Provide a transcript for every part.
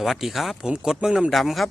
สวัสดีครับ ผมกดเบื้องน้ำดำครับ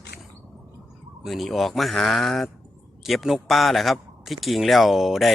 มือนี้ออกมาหาเก็บนกป่าแหละครับ ที่กิ่งแล้วได้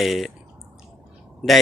ได้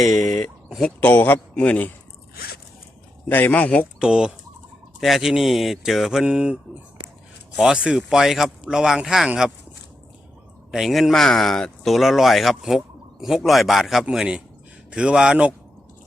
หกโตวครับมือนี้ได้มาหกโตวแต่ที่นี่เจอเพิ่นขอซื้อปล่อยครับ ระวางทางครับได้เงินมาตัวละร้อยครับหกหกร้อยบาทครับมือนี้ถือว่านก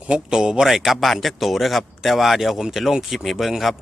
หกโตวบ่ได้กลับบ้านจักโตวด้วยครับ แต่ว่าเดี๋ยวผมจะลงคลิปให้เบิ่งครับ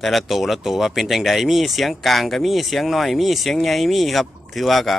แต่ละโตละโตว่าเป็นจังใดมีเสียงกลางก็มีเสียงน้อยมีเสียงใหญ่มีครับ ถือว่ากะ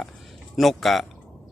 นกกะ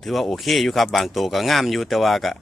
ถือว่าโอเคอยู่ครับ บางโตก็งามอยู่แต่ว่ากะ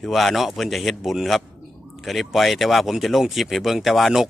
ถือว่าเนาะเพิ่นจะเฮ็ดบุญครับ ก็เลยปล่อยแต่ว่าผมจะลงคลิปให้เบิ่งแต่ว่านก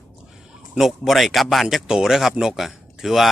นกบ่ได้กลับบ้านจักโตเด้อครับ นกอะ ถือว่า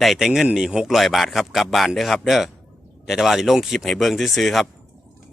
ได้แต่เงินนี่หกร้อยบาทครับกลับบ้านเด้อครับ เด้อแต่แต่ว่าที่ลงคลิปให้เบิ่งซื่อๆครับ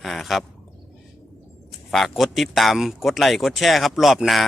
อ่าครับ ฝากกดติดตามกดไลค์กดแชร์ครับ รอบหน้า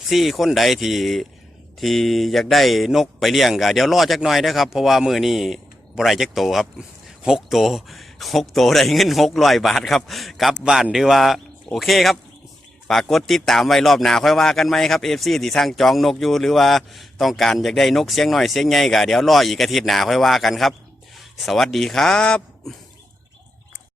FC คนใดที่ ที่อยากได้นกไปเลี้ยงก็เดี๋ยวรอจักหน่อยนะครับ เพราะว่ามือนี่บรายจักโตครับหกโตหกโตได้เงินหกร้อยบาทครับกลับบ้านถือว่าโอเคครับฝากกดติดตามไว้รอบหน้าค่อยว่ากันไหมครับเอฟซีที่สร้างจองนกอยู่หรือว่าต้องการอยากได้นกเสียงหน่อยเสียงใหญ่ก็เดี๋ยวรออีกอาทิตย์หน้าค่อยว่ากันครับ สวัสดีครับ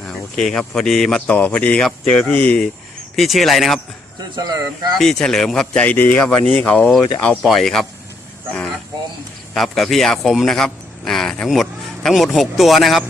อโอเคครับ พอดีมาต่อพอดีครับ เจอพี่พี่ชื่ออะไรนะครับ ชื่อเฉลิมครับพี่เฉลิมครับใจดีครับ วันนี้เขาจะเอาปล่อยครับกับอ่าอาคมครับกับพี่อาคมนะครับ อ่า ทั้งหมดทั้งหมดหกตัวนะครับ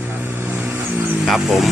ครับผม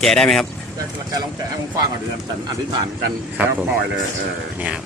แกะได้ไหมครับแกแกลองแกะให้ผมฟังก่อนเดี๋ยวจะอธิษฐานกันครับแล้วผม ปล่อยเลยเออเนี่ยครับ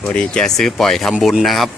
พอดีแกซื้อปล่อยทำบุญนะครับ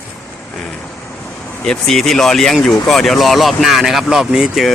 เอฟซีที่รอเลี้ยงอยู่ก็เดี๋ยวรอรอบหน้านะครับ รอบนี้เจอ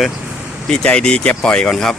พี่ใจดีแกปล่อยก่อนครับ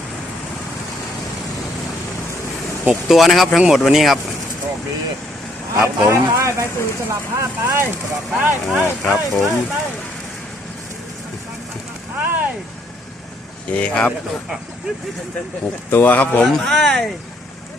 หกตัวนะครับทั้งหมดวันนี้ครับโชคดีครับผมไปไปสู่สลับผ้าไปไปไปอ่าครับผมไปไปโอเคครับหกตัวครับผมไป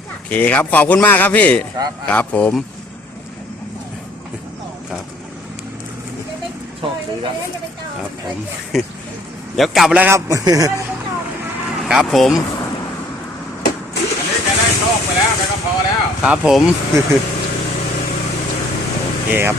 โอเคครับขอบคุณมากครับพี่ครับครับผมครับโชคดีครับครับผม เดี๋ยวกลับแล้วครับ ครับผมอันนี้แกได้ โชคไปแล้วกก็พอแล้ว ครับผม โอเคครับ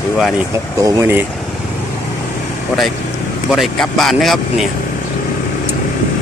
ถือว่านี่หกตัวมือนี้บ่ได้บ่ได้กลับบ้านนะครับเนี่ย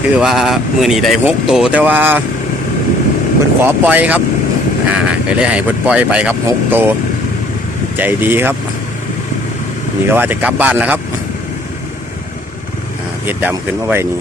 คือว่ามือนี้ได้หกตัวแต่ว่าเพิ่นขอปล่อยครับ อ่าก็เลยให้เพิ่นปล่อยไปครับหกตัวใจดีครับ นี่ก็ว่าจะกลับบ้านแล้วครับอ่าเห็ดดำขึ้นมาไว้นี่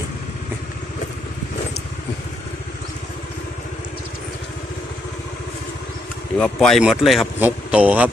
หรือ ว่าปล่อยหมดเลยครับหกโตวครับ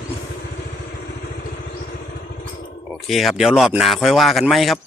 โอเคครับเดี๋ยวรอบหนาค่อยว่ากันไหมครับ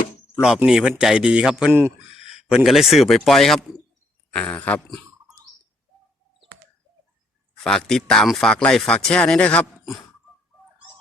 รอบนี้เพิ่นใจดีครับ เพิ่นเพิ่นก็เลยซื้อไปปล่อยครับ อ่าครับ ฝากติดตามฝากไลค์ฝากแชร์นี่ด้วยครับ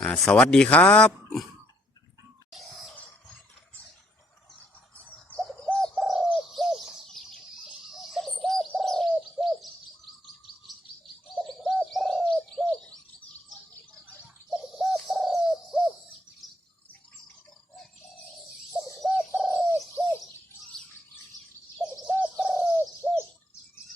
อ่า สวัสดีครับ